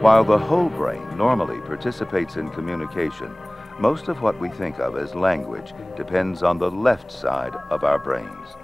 While the whole brain normally participates in communication, most of what we think of as language depends on the left side of our brains.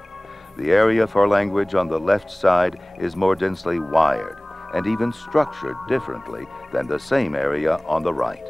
The area for language on the left side is more densely wired and even structured differently than the same area on the right.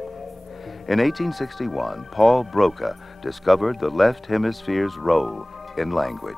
In 1861, Paul Broca discovered the left hemisphere's role in language.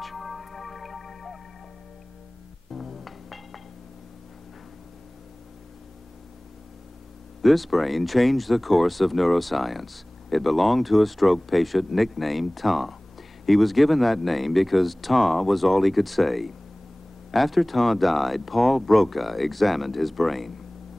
This brain changed the course of neuroscience. It belonged to a stroke patient nicknamed Ta. He was given that name because Ta was all he could say. After Ta died, Paul Broca examined his brain.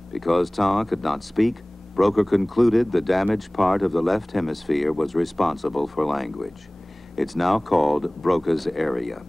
Because Ta could not speak, Broca concluded the damaged part of the left hemisphere was responsible for language. It's now called Broca's area.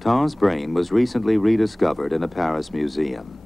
Ta's brain was recently rediscovered in a Paris museum.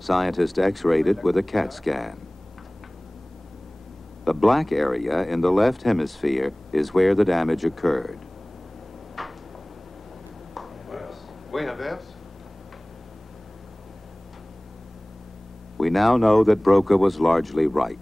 Scientists x-rayed it with a CAT scan. The black area in the left hemisphere is where the damage occurred. We now know that Broca was largely right.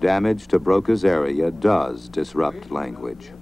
Damage to Broca's area does disrupt language.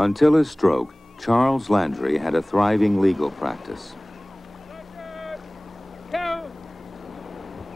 Until his stroke, Charles Landry had a thriving legal practice.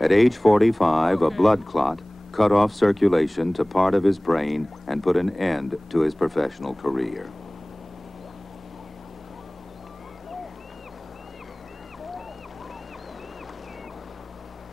At age 45, a blood clot cut off circulation to part of his brain and put an end to his professional career.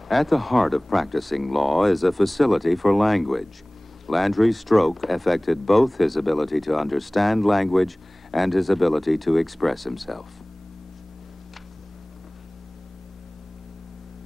At the heart of practicing law is a facility for language. Landry's stroke affected both his ability to understand language and his ability to express himself.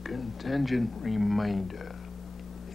Contingent remainder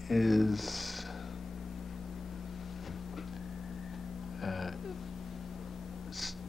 is uh,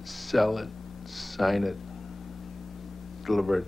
sell it, sign it, deliver it,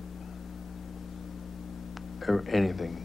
or anything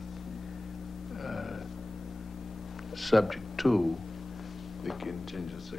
uh, subject to the contingency.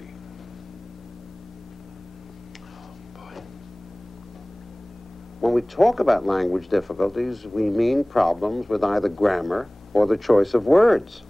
When we talk about language difficulties, we mean problems with either grammar or the choice of words.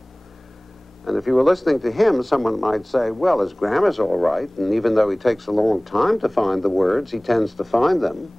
And if you were listening to him, someone might say, well, his grammar's all right, and even though he takes a long time to find the words, he tends to find them.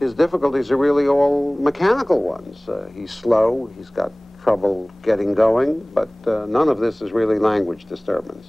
His difficulties are really all mechanical ones. Uh, he's slow, he's got trouble getting going, but uh, none of this is really language disturbance.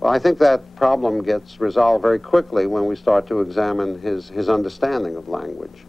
Well, I think that problem gets resolved very quickly when we start to examine his, his understanding of language.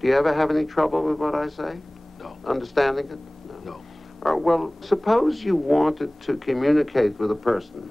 Do you ever have any trouble with what I say? No. Understanding it? No. Uh, well, suppose you wanted to communicate with a person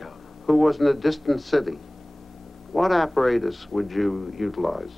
Yeah. who was in a distant city. What apparatus would you utilize?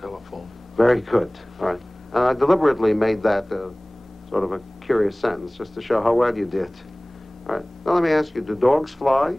Telephone. Very good. All right. And I deliberately made that uh, sort of a curious sentence just to show how well you did. All right. Now let me ask you, do dogs fly?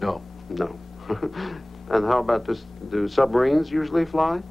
No. No. and how about this? Do submarines usually fly?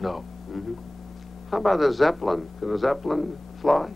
No. Mm-hmm. How about a zeppelin? Can a zeppelin fly?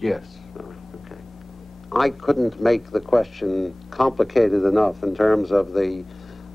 Yes. Oh, okay. I couldn't make the question complicated enough in terms of the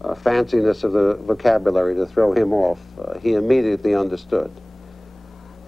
uh, fanciness of the vocabulary to throw him off. Uh, he immediately understood.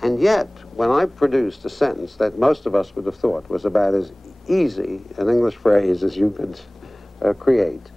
And yet, when I produced a sentence that most of us would have thought was about as easy an English phrase as you could uh, create,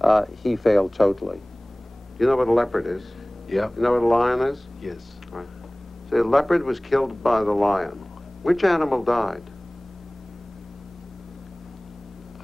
uh, he failed totally. Do you know what a leopard is? Yeah. You know what a lion is? Yes. The leopard was killed by the lion. Which animal died?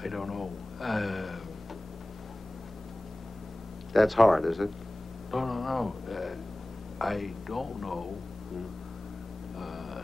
I don't know. That's hard, is it? no, no, no. Uh, I don't know. Uh,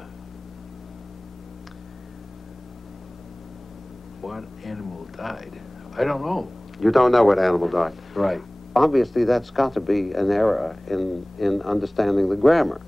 what animal died? I don't know. You don't know what animal died. Right. Obviously, that's got to be an error in, in understanding the grammar.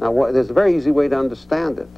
Now, what, there's a very easy way to understand it.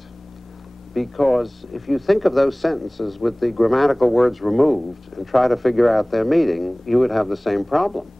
Because if you think of those sentences with the grammatical words removed and try to figure out their meaning, you would have the same problem.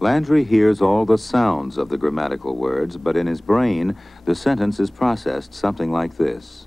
Landry hears all the sounds of the grammatical words, but in his brain, the sentence is processed something like this.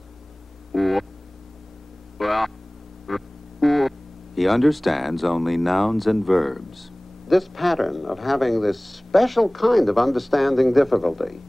He understands only nouns and verbs. This pattern of having this special kind of understanding difficulty,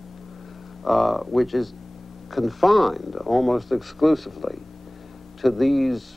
uh, which is confined almost exclusively to these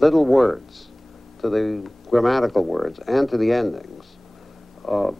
little words, to the grammatical words, and to the endings, uh,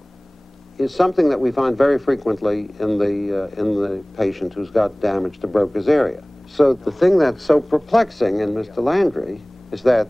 is something that we find very frequently in the, uh, in the patient who's got damage to Broca's area. So the thing that's so perplexing in Mr. Landry is that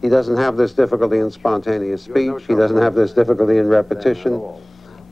he doesn't have this difficulty in spontaneous speech, he doesn't have this difficulty in repetition,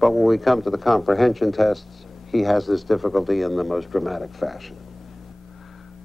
but when we come to the comprehension tests, he has this difficulty in the most dramatic fashion.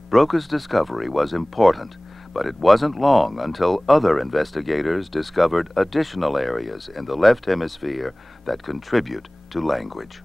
Broca's discovery was important but it wasn't long until other investigators discovered additional areas in the left hemisphere that contribute to language.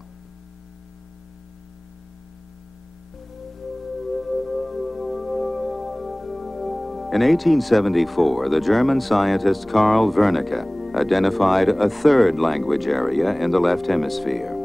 In 1874, the German scientist Karl Wernicke identified a third language area in the left hemisphere.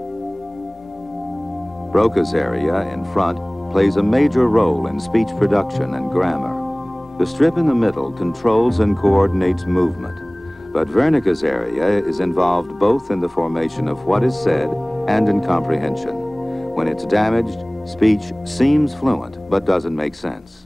Broca's area in front plays a major role in speech production and grammar. The strip in the middle controls and coordinates movement, but Wernicke's area is involved both in the formation of what is said and in comprehension. When it's damaged, speech seems fluent but doesn't make sense.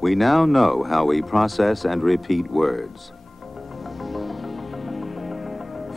We now know how we process and repeat words.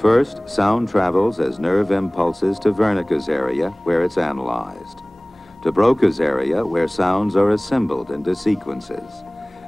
First, sound travels as nerve impulses to Wernicke's area, where it's analyzed to Broca's area where sounds are assembled into sequences,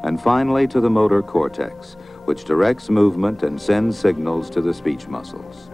and finally to the motor cortex, which directs movement and sends signals to the speech muscles.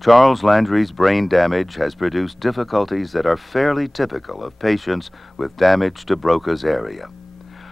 Charles Landry's brain damage has produced difficulties that are fairly typical of patients with damage to Broca's area.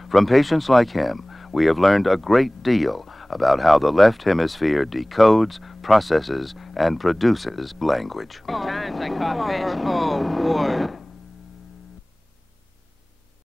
From patients like him, we have learned a great deal about how the left hemisphere decodes, processes, and produces language. Fish. Oh, boy.